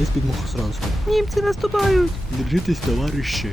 я з-під Мухосранську. Німці наступають. Держитесь, товариші.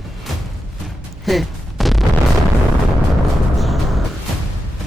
Хе.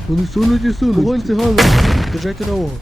Вони сунуть і сунуть. Вогонь цигани. Держайте на вогонь.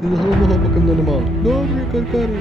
Ти за головного поки мене нема. Добре, каркари.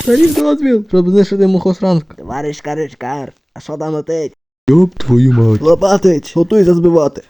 Старів дозвіл, щоб знищити Мухосранск. Товариш Каричкар, а що там летить? Йоп твою мать. Лопатич, готуйся збивати.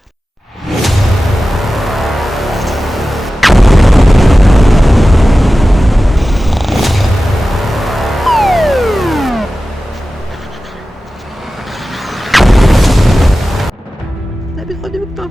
Вікно.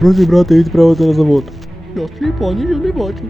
Розібрати і відправити на завод. Я сліпа, нічого не бачу.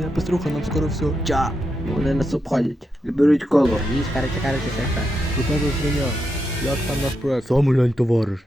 Я Пеструха, нам скоро все. Ча, вони нас обходять. Беруть коло. Їсть, карича карича шефа. Тут не свиня. Як там наш проект? Сам глянь, товариш.